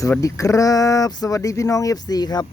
สวัสดีครับ สวัสดีพี่น้อง FC ครับ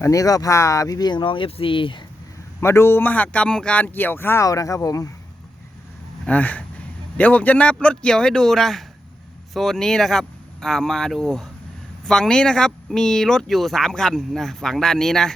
อันนี้ก็พาพี่พี่น้อง FC มาดูมหกรรมการเกี่ยวข้าวนะครับผมอะเดี๋ยวผมจะนับรถเกี่ยวให้ดูนะ โซนนี้นะครับอ่ามาดู ฝั่งนี้นะครับ มีรถอยู่สามคันนะฝั่งด้านนี้นะ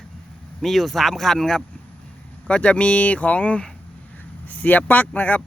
มีอยู่สามคันครับ ก็จะมีของเสียปักนะครับ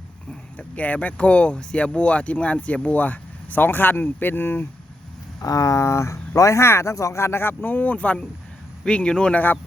แก่แมคโครเสียบัว ทีมงานเสียบัวสองคันเป็น ร้อยห้าทั้งสองคันนะครับ นู่นฟันวิ่งอยู่นู่นนะครับ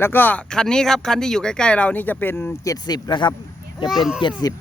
แล้วก็คันนี้ครับ คันที่อยู่ใกล้ ๆ เรานี่จะเป็นเจ็ดสิบนะครับ จะเป็นเจ็ดสิบ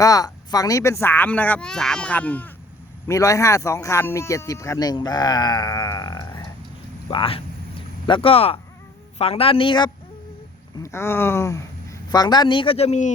ก็ฝั่งนี้เป็นสามนะครับสามคัน มีร้อยห้าสองคัน มีเจ็ดสิบคันหนึ่งบ้าบ้าแล้วก็ฝั่งด้านนี้ครับอฝั่งด้านนี้ก็จะมี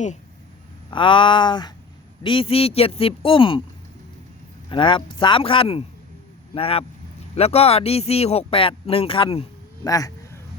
อ่า DC เจ็ดสิบอุ้มนะครับสามคันนะครับ แล้วก็ DC หกแปดหนึ่งคันนะ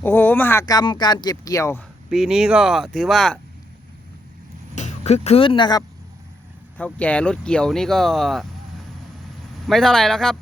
โอ้โห มหากรรมการเก็บเกี่ยว ปีนี้ก็ถือว่า คึกคืนนะครับ เท่าแก่รถเกี่ยวนี่ก็ ไม่เท่าไหร่แล้วครับ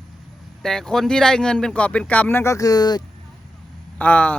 แต่คนที่ได้เงินเป็นกอบเป็นกำนั่นก็คืออ่า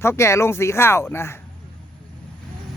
เท่าแก่ลงสีข้าวนะ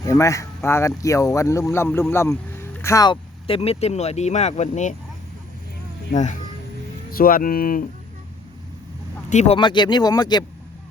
เห็นไหมปลากันเกี่ยวกันลุ่มล่ำลุ่มล่ำข้าว เต็มเม็ดเต็มหน่วยดีมากวันนี้นะส่วนที่ผมมาเก็บนี่ผมมาเก็บ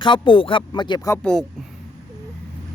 ข้าวปลูกครับ มาเก็บข้าวปลูก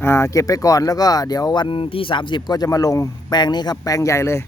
อ่าเก็บไปก่อนแล้วก็เดี๋ยววันที่ 30 ก็จะมาลงแปลงนี้ครับ แปลงใหญ่เลย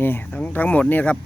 นี่ทั้งทั้งหมดเนี่ยครับ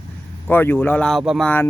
ก็อยู่ราวๆประมาณ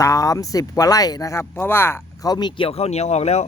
สามสิบกว่าไร่นะครับ เพราะว่าเขามีเกี่ยวข้าวเหนียวออกแล้ว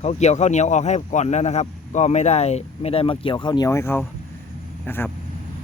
เขาเกี่ยวข้าวเหนียวออกให้ก่อนแล้วนะครับ ก็ไม่ได้ไม่ได้มาเกี่ยวข้าวเหนียวให้เขานะครับ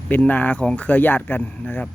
เป็นนาของเครือญาติกันนะครับ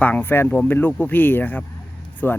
ฝั่งแฟนผมเป็นลูกผู้พี่นะครับ ส่วน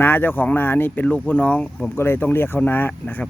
น้าเจ้าของนานี่เป็นลูกผู้น้อง ผมก็เลยต้องเรียกเขาน้านะครับ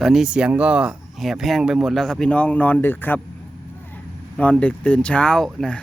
ตอนนี้เสียงก็แหบแห้งไปหมดแล้วครับพี่น้องนอนดึกครับ นอนดึกตื่นเช้านะ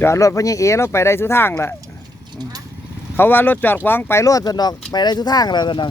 จอดรถพญเอเราไปได้ทุกทางแหละเขาว่ารถจอดขวางไปรถสนอกไปได้ทุกทางแล้วสนอก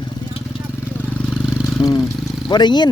บ่ได้ยิน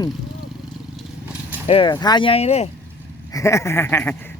เออทาใหญ่เด้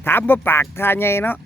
ถามบ่ปากทาใหญ่เนาะ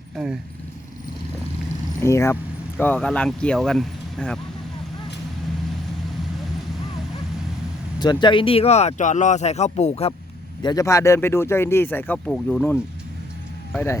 นี่ครับ ก็กำลังเกี่ยวกันนะครับ ส่วนเจ้าอินดี้ก็จอดรอใส่ข้าวปลูกครับ เดี๋ยวจะพาเดินไปดูเจ้าอินดี้ใส่ข้าวปลูกอยู่นู่น ไปได้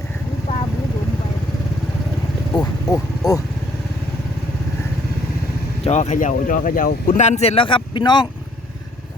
โอ้โอ้โอ้จอเขย่าจอเขย่าคุณดันเสร็จแล้วครับ พี่น้อง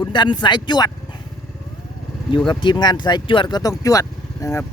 คุณดันสายจวด อยู่กับทีมงานสายจวดก็ต้องจวดนะครับ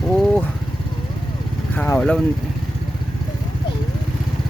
โอ้ข้าวแล้ว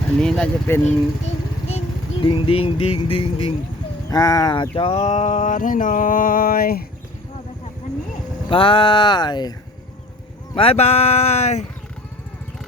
อันนี้น่าจะเป็นดิงดิงดิงดิงดิงอ่าจอดให้หน่อยไปบคันนี้ไปบายบาย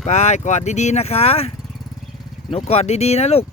บายกอดดีๆนะคะ หนูกอดดีๆนะลูก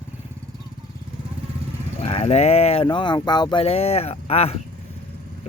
แล้วน้องอ่างเปาไปแล้วอะ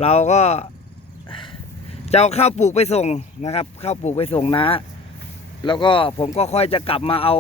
เราก็จะเอาข้าวปลูกไปส่งนะครับข้าวปลูกไปส่งนะ แล้วก็ผมก็ค่อยจะกลับมาเอา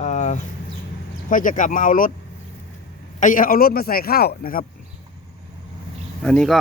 อค่อยจะกลับมาเอารถไอเอารถมาใส่ข้าวนะครับอันนี้ก็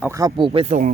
เอาข้าวปลูกไปส่ง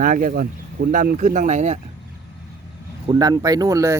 นาแกก่อนขุนดันขึ้นทางไหนเนี่ยขุนดันไปนู่นเลย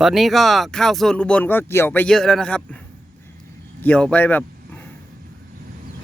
ตอนนี้ก็ข้าวโซนอุบลก็เกี่ยวไปเยอะแล้วนะครับ เกี่ยวไปแบบ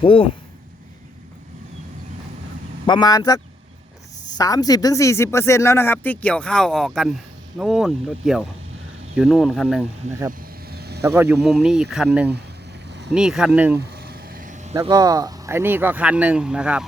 หูประมาณสักสามสิบถึงสี่สิบเปอร์เซ็นแล้วนะครับ ที่เกี่ยวข้าวออกกันนู่นรถเกี่ยวอยู่นู่นคันหนึ่งนะครับ แล้วก็อยู่มุมนี้อีกคันหนึ่งนี่คันหนึ่งแล้วก็ไอ้นี่ก็คันหนึ่งนะครับ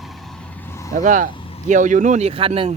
แล้วก็เกี่ยวอยู่นู่นอีกคันหนึ่ง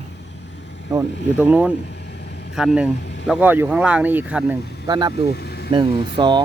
นู่นอยู่ตรงนู้นคันหนึ่งแล้วก็อยู่ข้างล่างนี่อีกคันหนึ่งก็นับดูหนึ่งสอง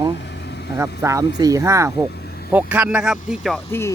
นะครับสามสี่ห้าหกหกคันนะครับ ที่เจาะที่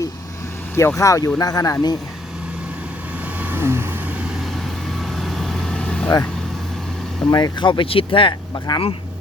เกี่ยวข้าวอยู่หน้าขณะนี้เอ้ยทำไมเข้าไปชิดแท้บักหำ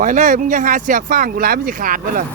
ล่อยเลย มึงอย่าหาเสียกฟางกูหลายมันจะขาดไปเลย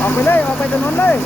ออกไปเลย ออกไปถนนเลย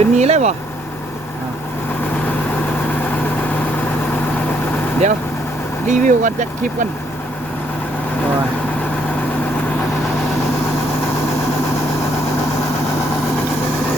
ขึ้นนี้เลยบ่เดี๋ยว รีวิวกันจะคลิปกันโอ้ย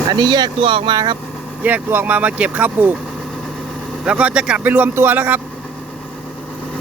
อันนี้แยกตัวออกมาครับ แยกตัวออกมามาเก็บข้าวปลูก แล้วก็จะกลับไปรวมตัวแล้วครับ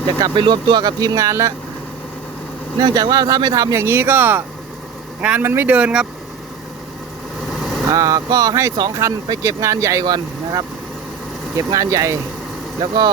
จะกลับไปรวมตัวกับทีมงานแล้ว เนื่องจากว่าถ้าไม่ทำอย่างนี้ก็งานมันไม่เดินครับอ่า ก็ให้สองคันไปเก็บงานใหญ่ก่อนนะครับ เก็บงานใหญ่ แล้วก็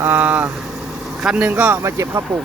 อ่าคันหนึ่งก็มาเก็บข้าวปลูก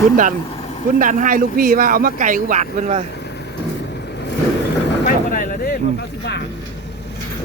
คุณดัน คุณดันให้ลูกพี่ว่าเอามาไก่อุบัติมันว่าไปบ่ได้ละเด้รถเก้าสิบบาท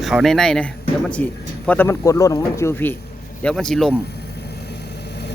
เขาในในนะเดี๋ยวมันสิเพราะแต่มันกดล่นของมันคิวพี่ เดี๋ยวมันสิลม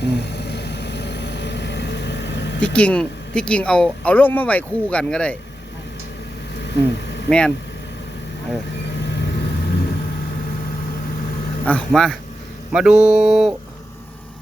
อืม ที่กิ่งที่กิ่งเอาเอาลงมาไว้คู่กันก็ได้ อืมแมนเออเอามา มาดู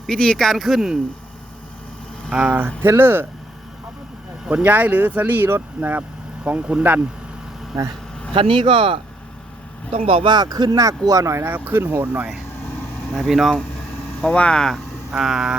วิธีการขึ้น อ่า เทเลอร์ขนย้ายหรือสลี่รถนะครับ ของคุณดันนะคันนี้ก็ต้องบอกว่าขึ้นน่ากลัวหน่อยนะครับ ขึ้นโหดหน่อยนะพี่น้อง เพราะว่า อ่า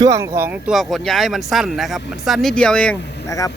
ช่วงของตัวขนย้ายมันสั้นนะครับ มันสั้นนิดเดียวเองนะครับ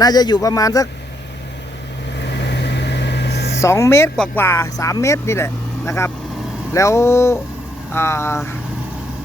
น่าจะอยู่ประมาณสักสองเมตรกว่ากว่าสามเมตรนี่แหละนะครับ แล้ว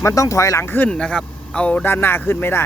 มันต้องถอยหลังขึ้นนะครับ เอาด้านหน้าขึ้นไม่ได้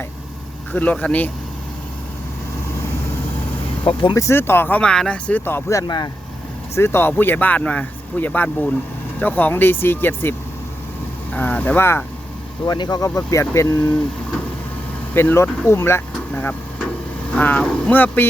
ขึ้นรถคันนี้ผมผมไปซื้อต่อเขามานะ ซื้อต่อเพื่อนมา ซื้อต่อผู้ใหญ่บ้านมา ผู้ใหญ่บ้านบูนเจ้าของ DC 70อ่าแต่ว่า ตัวนี้เขาก็มาเปลี่ยนเป็นเป็นรถอุ้มแล้วนะครับเมื่อปี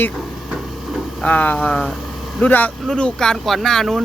ฤดูฤดูการก่อนหน้านู้น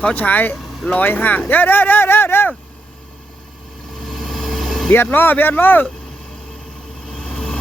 เขาใช้ร้อยห้าเดี๋ยวเดี๋ยวเดี๋ยวเดี๋ยวเดี๋ยวเบียดล้อเบียดล้อ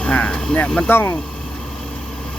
อ่าเนี่ยมันต้อง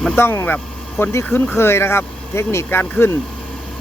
มันต้องแบบคนที่คุ้นเคยนะครับ เทคนิคการขึ้น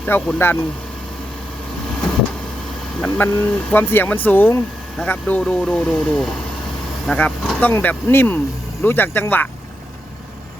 เจ้าขุนดัน มันมันความเสี่ยงมันสูง นะครับ ดูดูดูดูดูนะครับ ต้องแบบนิ่มรู้จักจังหวะ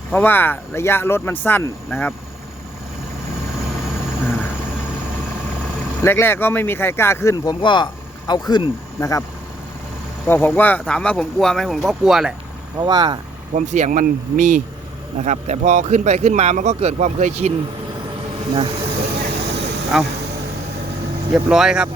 เพราะว่าระยะรถมันสั้นนะครับแรกๆก็ไม่มีใครกล้าขึ้น ผมก็เอาขึ้นนะครับก็ผมก็ถามว่าผมกลัวไหมผมก็กลัวแหละ เพราะว่าความเสี่ยงมันมีนะครับ แต่พอขึ้นไปขึ้นมามันก็เกิดความเคยชินนะเอาเรียบร้อยครับ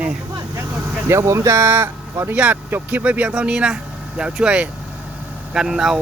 นี่ เดี๋ยวผมจะขออนุญาตจบคลิปไว้เพียงเท่านี้นะ เดี๋ยวช่วยกันเอา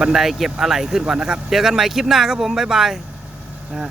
บันไดเก็บอะไหล่ขึ้นก่อนนะครับ เจอกันใหม่คลิปหน้าครับผม บ๊ายบายนะ